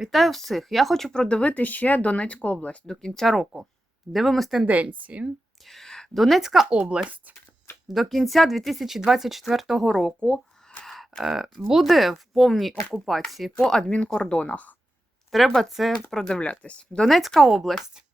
Вітаю всіх! Я хочу продивити ще Донецьку область до кінця року. Дивимось тенденції. Донецька область до кінця 2024 року е, буде в повній окупації по адмінкордонах. Треба це продивлятись. Донецька область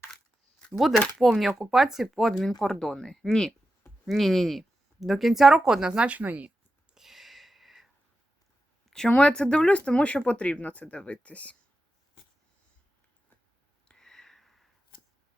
буде в повній окупації по адмінкордони. Ні. Ні, ні, ні. До кінця року однозначно ні. Чому я це дивлюсь? Тому що потрібно це дивитись.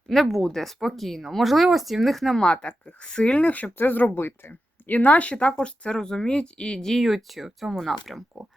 Не буде спокійно. Можливості в них нема таких сильних, щоб це зробити. І наші також це розуміють і діють в цьому напрямку.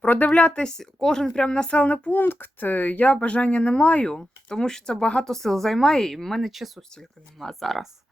Продивлятись кожен прям населений пункт е, я бажання не маю, тому що це багато сил займає, і в мене часу стільки немає зараз.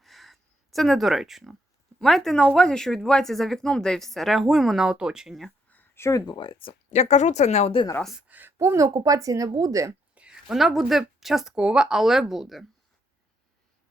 Це недоречно. Майте на увазі, що відбувається за вікном, де і все. Реагуємо на оточення. Що відбувається? Я кажу це не один раз. Повної окупації не буде. Вона буде часткова, але буде.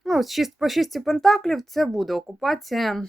Ну, шість, по шісті пентаклів це буде окупація.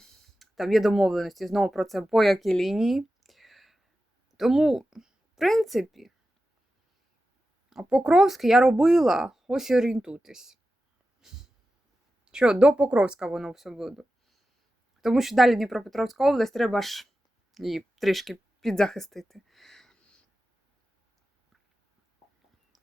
Там є домовленості знову про це по якій лінії. Тому, в принципі, Покровськ я робила, ось орієнтуйтесь. Що, до Покровська воно все буде. Тому що далі Дніпропетровська область треба ж її трішки підзахистити.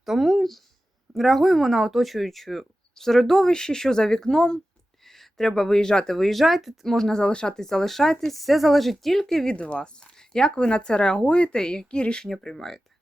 Тому реагуємо на оточуючу середовище, що за вікном. Треба виїжджати, виїжджайте, можна залишатись, залишайтесь. Все залежить тільки від вас. Як ви на це реагуєте і які рішення приймаєте.